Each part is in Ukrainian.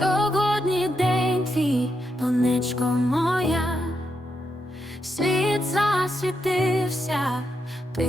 Сьогодні день твій, донечко моя, світ засвітився, ти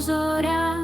зоря,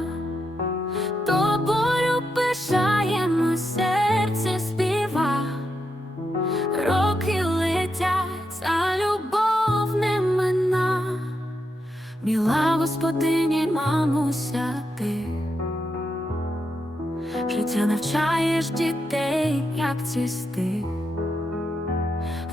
тобою пишаємо серце співа, роки летять, любов не мина, міла господині, мамуся Життя навчаєш дітей, як цвісти.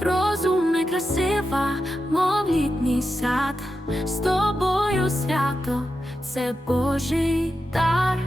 Розум і красива, мов літній сад, з тобою свято, це Божий дар.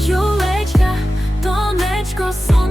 Юлечка, донечко, сонце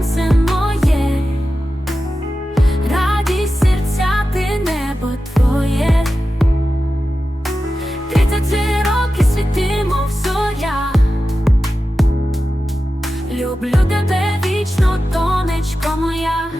Люблю тебе вічно, донечко моя.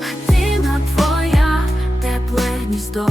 Хатина твоя, тепле гніздо.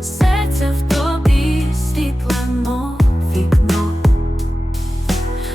Серце в тобі світле, мов вікно.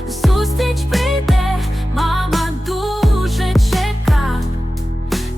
Зустріч прийде, мама дуже чека.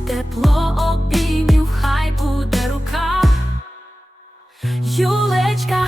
Тепло обіймів, хай буде рука. Юлечка,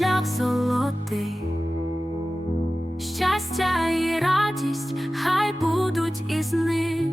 шлях золотий. Щастя і радість хай будуть із ним.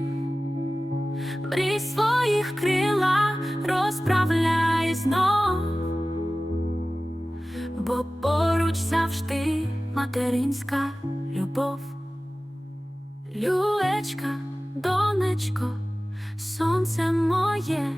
Мрій своїх крила розправляй знов, бо поруч завжди материнська любов. Люлечка, донечко, сонце моє,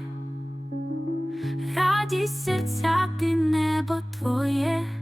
радість серця ти не небо твоє.